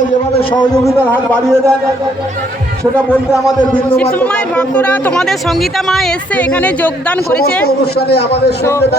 সাথে যেভাবে সহযোগিতার হাত বাড়িয়ে দেন সেটা বলতে আমাদের ভক্তরা তোমাদের সঙ্গীতা মা এসে এখানে যোগদান করেছে।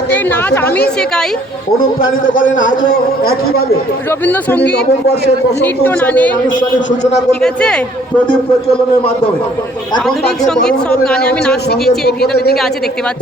ওদের নাচ আমি শেখাই। অনুপ্রাণিত করেন আজও একইভাবে। রবীন্দ্রসঙ্গীত নৃত্য নানে ঠিক আছে? প্রদীপ মাধ্যমে। আধুনিক সংগীত সব গানে আমি নাচ শিখিয়েছি এই ভিতরের দিকে আছে দেখতে পাচ্ছ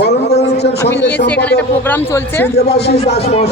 আমি এখানে একটা প্রোগ্রাম চলছে।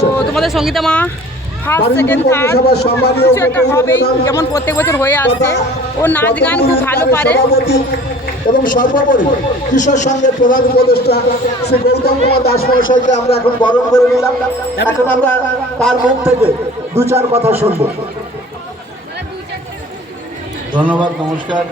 তো তোমাদের সঙ্গীতা মা ফার্স্ট সেকেন্ড থার্ড কিছু একটা হবেই যেমন প্রত্যেক বছর হয়ে আসছে। ও নাচ গান খুব ভালো পারে। এবং সর্বোপরি কিশোর সংঘের প্রধান উপদেষ্টা শ্রী গৌতম কুমার দাস মহাশয়কে আমরা এখন বরণ করে নিলাম। এখন আমরা তার মুখ থেকে দু চার কথা শুনব। ধন্যবাদ নমস্কার।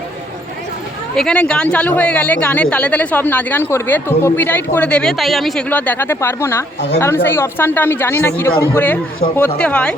এখানে গান চালু হয়ে গেলে গানের তালে তালে সব নাচ গান করবে, তো কপিরাইট করে দেবে, তাই আমি সেগুলো আর দেখাতে পারব না। কারণ সেই অপশানটা আমি জানি না কীরকম করে করতে হয়,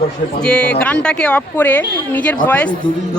যে গানটাকে অফ করে নিজের ভয়েস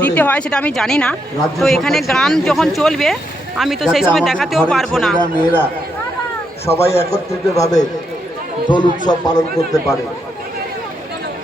দিতে হয় সেটা আমি জানি না। তো এখানে গান যখন চলবে, আমি তো সেই সময় দেখাতেও পারব না। সবাই একত্রিতভাবে দোল উৎসব পালন করতে পারে।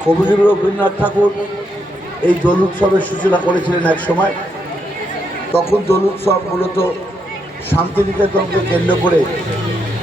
কবিগুরু রবীন্দ্রনাথ ঠাকুর এই দোল উৎসবের সূচনা করেছিলেন এক সময়। তখন দোল উৎসব মূলত শান্তিনিকেতনকে কেন্দ্র করে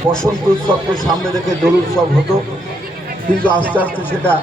বসন্ত উৎসবকে সামনে রেখে দোল উৎসব হতো। কিন্তু আস্তে আস্তে সেটা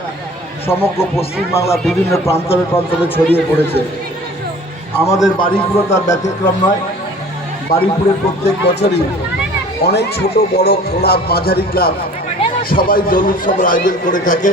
সমগ্র পশ্চিমবাংলা বিভিন্ন প্রান্তরে প্রান্তরে ছড়িয়ে পড়েছে। আমাদের বাড়িগুলো তার ব্যতিক্রম নয়। বাড়িপুরে প্রত্যেক বছরই অনেক ছোট, বড় ক্লাব মাঝারি ক্লাব সবাই দোল উৎসবের আয়োজন করে থাকে।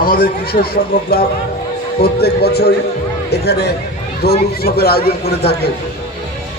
আমাদের কিশোর সংঘ ক্লাব প্রত্যেক বছরই এখানে দোল উৎসবের আয়োজন করে থাকে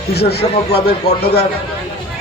কিশোর সংঘ ক্লাবের কর্ণধার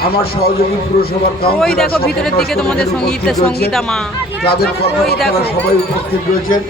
আমার সহযোগী পুরসভার ওই দেখো ভিতরের দিকে তোমাদের সংগীত সঙ্গীতা মা। ক্লাবের কর্মকর্তারা সবাই উপস্থিত রয়েছেন।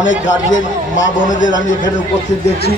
অনেক গার্জেন মা বোনেদের আমি এখানে উপস্থিত দেখছি।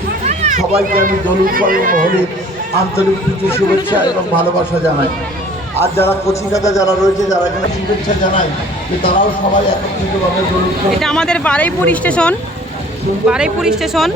সবাইকে আমি দোল উৎসব হোলির আন্তরিক প্রীতি শুভেচ্ছা এবং ভালোবাসা জানাই। আর যারা কচিকাতা যারা রয়েছে যারা এখানে শুভেচ্ছা জানাই যে তারাও সবাই একত্রিতভাবে দোল উৎসব এটা আমাদের বারুইপুর স্টেশন। বারুইপুর স্টেশন।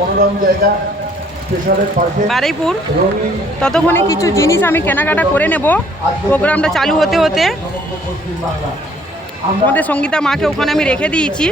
বারুইপুর। ততক্ষণে কিছু জিনিস আমি কেনাকাটা করে নেব। প্রোগ্রামটা চালু হতে হতে। আমাদের সঙ্গীতা মাকে ওখানে আমি রেখে দিয়েছি।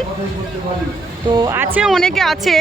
তো আছে অনেকে আছে।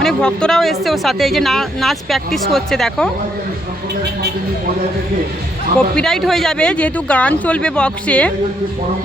অনেক ভক্তরাও এসছে ওর সাথে, এই যে নাচ প্র্যাকটিস করছে, দেখো। কপিরাইট হয়ে যাবে, যেহেতু গান চলবে বক্সে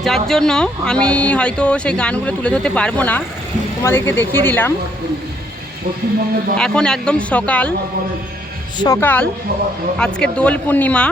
যার জন্য আমি হয়তো সেই গানগুলো তুলে ধরতে পারব না। তোমাদেরকে দেখিয়ে দিলাম। এখন একদম সকাল সকাল, আজকে দোল পূর্ণিমা,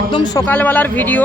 একদম সকালবেলার ভিডিও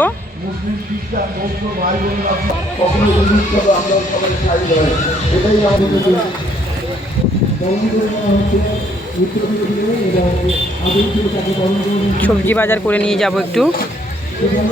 সবজি বাজার করে নিয়ে যাব একটু।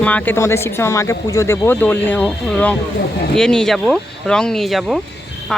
মাকে, তোমাদের শিবসমা মাকে পুজো দেবো, দোল রং ইয়ে নিয়ে যাব, রং নিয়ে যাব,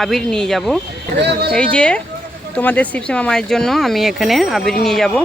আবির নিয়ে যাব। এই যে তোমাদের শিবসমা মায়ের জন্য আমি এখানে আবির নিয়ে যাব।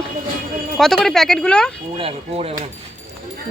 কত করে প্যাকেটগুলো?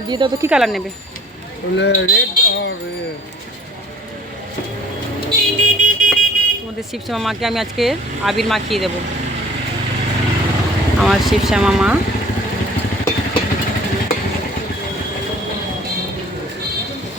দিয়ে তো, কী কালার নেবে? তোমাদের শিবশ্যামা মাকে আমি আজকে আবির মাখিয়ে দেব। আমার শিবশ্যামা মা।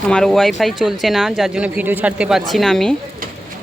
আমার ওয়াইফাই চলছে না যার জন্য ভিডিও ছাড়তে পারছি না আমি।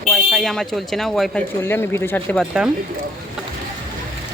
ওয়াইফাই আমার চলছে না ওয়াইফাই চললে আমি ভিডিও ছাড়তে পারতাম।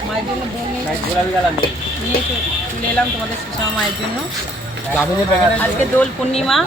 মায়ের জন্য নিয়ে নিয়ে চলে এলাম তোমাদের শিবশ্যামা মায়ের জন্য আজকে দোল পূর্ণিমা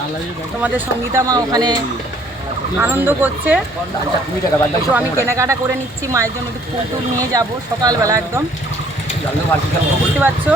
তোমাদের সঙ্গীতা মা ওখানে আনন্দ করছে। একটু আমি কেনাকাটা করে নিচ্ছি, মায়ের জন্য একটু ফুল টুল নিয়ে যাব সকালবেলা একদম। বুঝতে পারছ?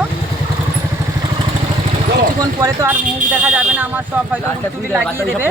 কিছুক্ষণ পরে তো আর মুখ দেখা যাবে না, আমার সব হয়তো টুড়ি লাগিয়ে দেবে।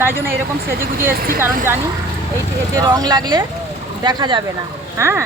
তাই জন্য এরকম সেজে গুজে এসেছি, কারণ জানি এই এতে রং লাগলে দেখা যাবে না। হ্যাঁ?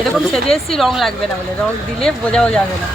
এরকম সেজে এসেছি রং লাগবে না বলে। রং দিলে বোঝাও যাবে না।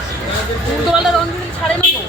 উল্টোপাল্টা রং দিলে ছাড়ে না তো।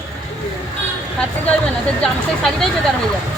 ছাড়তে যাবে না? সে জাম সেই শাড়িটাই বেকার হয়ে যাবে।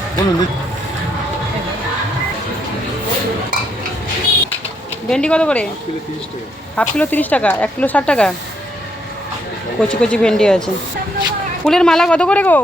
ভেন্ডি কত করে? হাফ কিলো তিরিশ টাকা। এক কিলো ষাট টাকা? কচি কচি ভেন্ডি আছে। ফুলের মালা কত করে গো?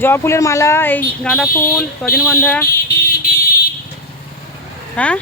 জবা ফুলের মালা এই গাঁদা ফুল রজনীগন্ধা। হ্যাঁ?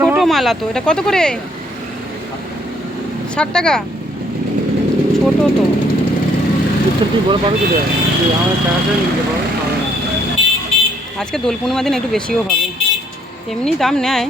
ছোট মালা তো এটা কত করে? ষাট টাকা। ছোট তো। আজকে দোল পূর্ণিমা দিন একটু বেশিও হবে। এমনি দাম নেয়।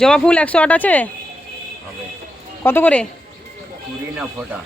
জবা ফুল একশো আট আছে? কত করে? কুড়ি না ফোটা।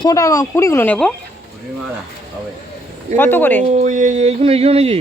ফোঁটা কুড়িগুলো নেব। কত করে? ও এইগুলো এইগুলো নাকি?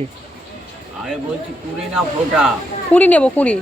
আরে বলছি কুড়ি না ফোটা। কুড়ি নেব কুড়ি।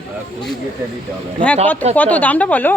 হবে। হ্যাঁ কত কত দামটা বলো?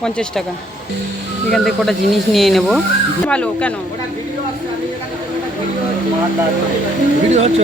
পঞ্চাশ টাকা। এখান থেকে কটা জিনিস নিয়ে নেব। ভালো কেন? ভিডিও হচ্ছে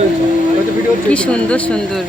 হয়তো ভিডিও হচ্ছে। কি সুন্দর সুন্দর।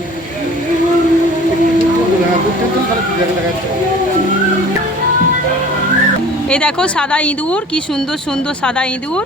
এই দেখো সাদা ইঁদুর, কি সুন্দর সুন্দর সাদা ইঁদুর।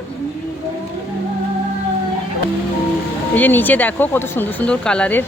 এই যে নিচে দেখো কত সুন্দর সুন্দর কালারের